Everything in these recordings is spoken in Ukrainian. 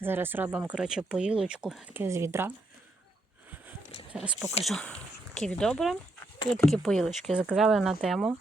Зараз робимо, коротше, поїлочку з відра. Зараз покажу. Такі відро. І такі поїлочки заказали на тему.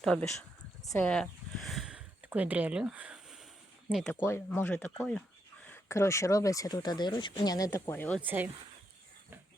Тобі ж, це такою дрелью. Не такою, може такою. Коротше, робиться тут дирочка. Ні, не такою, оцею.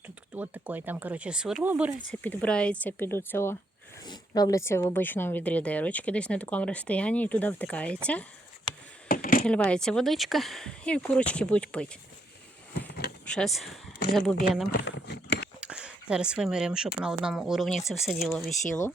Тут от такої, там, коротше, сверло береться, підбирається під оцього. Робляться в обичному відрі дирочки, десь на такому розстоянні, і туди втикається. Вливається водичка і курочки будуть пити. Зараз забуб'яним. Зараз виміряємо, щоб на одному уровні це все діло висіло.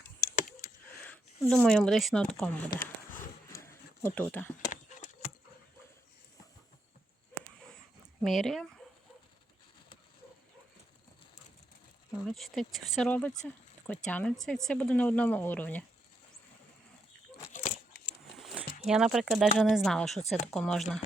Думаю, десь на такому буде. Отут. Міряємо. Бачите, це все робиться. Тако тягнеться і це буде на одному уровні. Я, наприклад, навіть не знала, що це тако можна.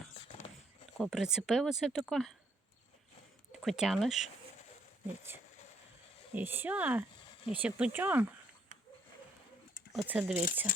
Тако прицепив оце тако. Тако тянеш. Дивіться. І все. І все путем. Оце дивіться.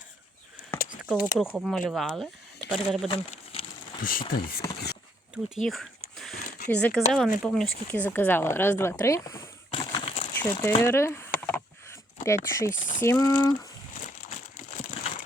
Це тако вокруг обмалювали. Тепер зараз будемо Посчитай, скільки. Тут їх щось заказала, не пам'ятаю скільки заказала. Раз, два, три, чотири, п'ять, шість, сім,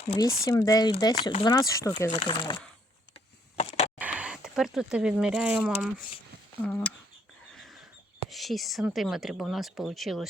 вісім, дев'ять, десять, дванадцять штук я заказала. Тепер тут відміряємо м, 6 сантиметрів, бо в нас вийшло.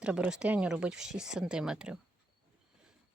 Треба розстояння робити в 6 сантиметрів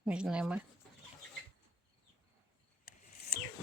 між ними.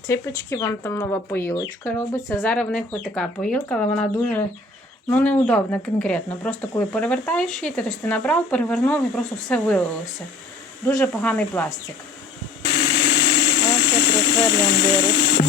Ципочки, вам там нова поїлочка робиться. Зараз в них ось така поїлка, але вона дуже ну, неудобна конкретно. Просто коли перевертаєш її, тобто ти набрав, перевернув і просто все вилилося. Дуже поганий пластик. Ось я просверлюємо дирочку.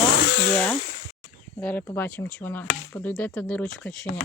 О, є. Зараз побачимо, чи вона подойде та дирочка чи ні.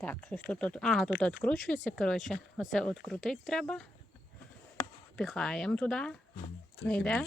Так, щось тут. от- Ага, тут відкручується, коротше. Оце відкрутити треба. Впихаємо туди. Не йде?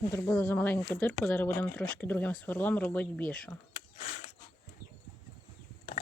Зробили за маленьку дирку, зараз будемо трошки другим сверлом робити більше.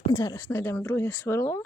Зараз знайдемо друге сверло,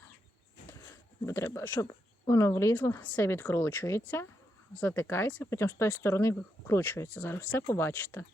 бо треба, щоб воно влізло, все відкручується, затикається, потім з тої сторони вкручується. Зараз все побачите.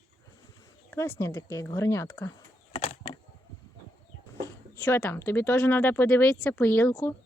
Класні такі, як горнятка. Що там? Тобі теж треба подивитися поїлку?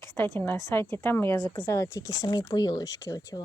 Кстати, на сайті теми я заказала тільки самі поїлочки. Оті.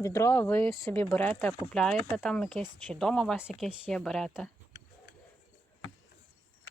Відро ви собі берете, купляєте там якесь, чи вдома у вас якесь є, берете.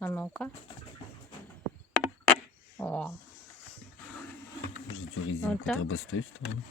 А ну-ка. О, Може цю резинку Отак. треба з тої сторони?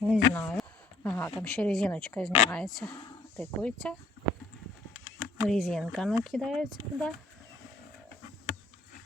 не знаю. Ага, там ще резиночка знімається. Тикується. Резинка накидається туди.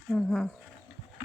Угу.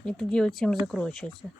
І тоді оцим закручується.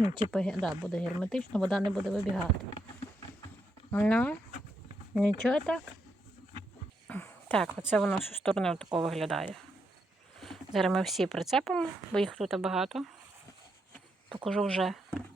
Ну, типу, да, буде герметично, вода не буде вибігати. Ну, нічого так. Так, оце воно з сторони отако виглядає. Зараз ми всі прицепимо, бо їх тут багато. Покажу вже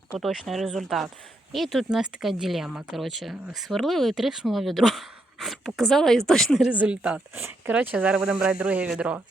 поточний результат. І тут у нас така дилема. Коротше, сверлили і тріснуло відро. Показала і точний результат. Коротше, зараз будемо брати друге відро.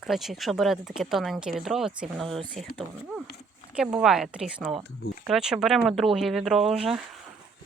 Коротше, якщо берете таке тоненьке відро, оці з усіх, то ну, таке буває, тріснуло. Коротше, беремо друге відро вже.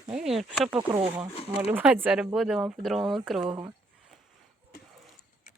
І все по кругу. Малювати зараз будемо по другому кругу.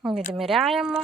Відміряємо.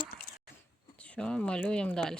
Все, малюємо далі.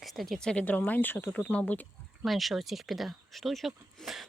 Кстати, це відро менше, то тут, мабуть, менше оцих піде штучок.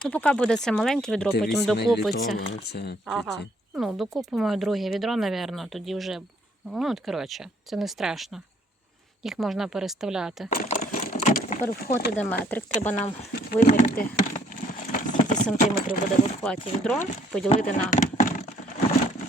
Ну, поки буде це маленьке відро, Це потім докупиться. це Ага. Ну, докупимо друге відро, напевно, тоді вже. Ну, от, коротше, це не страшно. Їх можна переставляти. Тепер вход іде метрик. Треба нам виміряти, скільки сантиметрів буде в обхваті відро, поділити на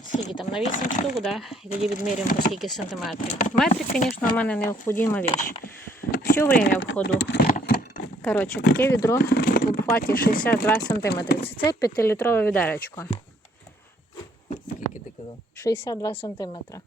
скільки там, на 8 штук, да? і тоді відміряємо по скільки сантиметрів. Метрик, звісно, у мене необхідна вещь. Все время в ходу. Коротше, таке відро в обхваті 62 см. Це, це 5-літрове відеречко. Скільки ти казав? 62 сантиметра.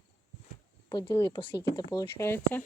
Поділи, по скільки це виходить.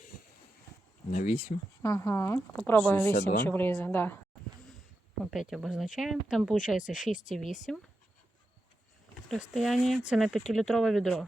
На 8? Ага. Попробуємо 8 чи влізе, да. Опять обозначаємо. Там виходить 6,8. розстояння. Це на 5-літрове відро.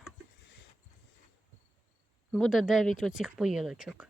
Буде 9 оцих поїлочок.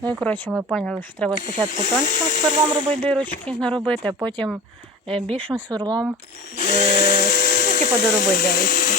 Ну і коротше, ми поняли, що треба спочатку тоншим сверлом робити дирочки, наробити, а потім е, більшим сверлом е, ну, типу, доробити дирочки.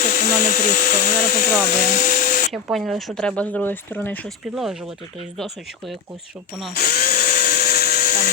Щоб воно не тріскало. Зараз попробуємо. Ще поняли, що треба з другої сторони щось підложувати, тобто досочку якусь, щоб воно там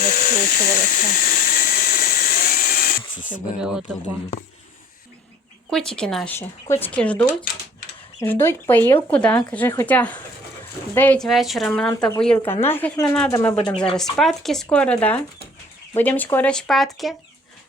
не скручувалося. Це буде отако. Котики наші. Котики ждуть. Ждуть поїлку, да. Каже, хоча 9 вечора нам та поїлка нафіг не треба, ми будемо зараз спадки скоро, да? Будемо скоро спадки.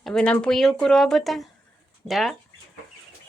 А ви нам поїлку робите? Да?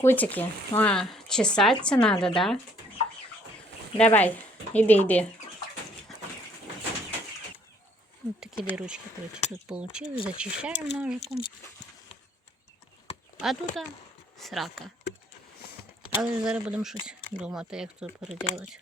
Кутики, а, чесатися треба, да? Давай, іди, іди. Ось такі дирочки коротше, тут получили, зачищаємо ножиком. А тут срака. Але зараз будемо щось думати, як тут переділати.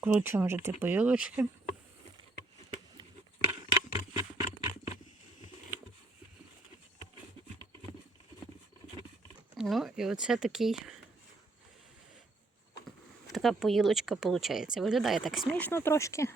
Кручуємо вже ті поїлочки. Ну і оце такий. Така поїлочка виходить. Виглядає так смішно трошки.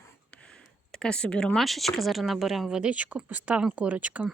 Така собі ромашечка. Зараз наберемо водичку, поставимо курочкам.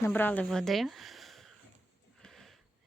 Набрали води.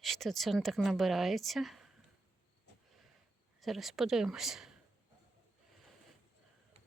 Що це воно так набирається. Зараз подивимось.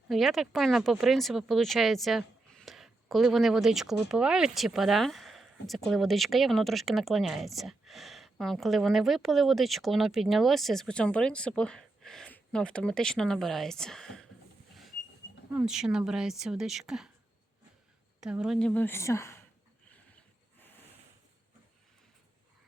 Ну, я так поняла, по принципу, виходить, коли вони водичку випивають, типа, да? це коли водичка є, воно трошки наклоняється. Коли вони випили водичку, воно піднялося, і по цьому принципу ну, автоматично набирається. Вон ще набирається водичка. Та вроді би все.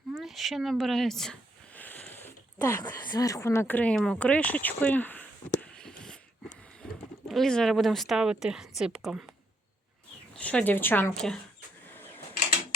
Ну, Ще набирається. Так, зверху накриємо кришечкою. І зараз будемо ставити ципком. Що, дівчанки?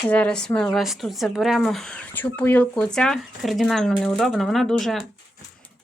Зараз ми вас тут заберемо цю поїлку. Ця кардинально неудобна. Вона дуже.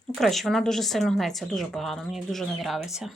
Ну, коротше, вона дуже сильно гнеться, дуже погано. Мені дуже не подобається.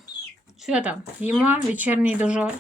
Що там? Їмо вечірній дожор.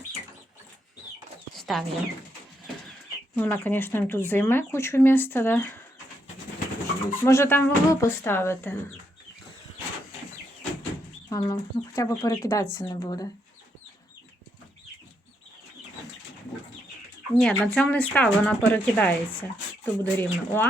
Ставимо. Вона, звісно, тут займе кучу місця, да? Може там вуглу поставити? Ну, ну хоча б перекидатися не буде. Ні, на цьому не став, вона перекидається. Тут буде рівно. О!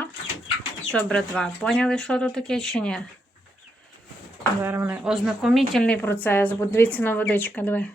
Що, братва, поняли, що тут таке чи ні? Вони процес, дивіться на водичка, диви.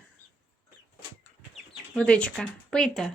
Водичка, пийте.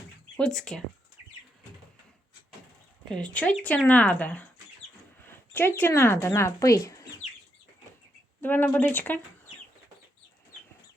Кажу, Що тебе надо? Що тебе надо? На, пий. Диви на водичка.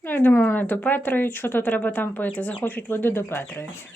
Ну, я думаю, вони допетрують, що то треба там пити. Захочуть води допетрують.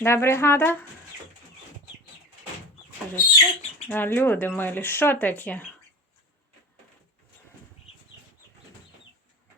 Да, бригада? А, люди милі, що таке?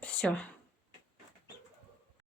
Все.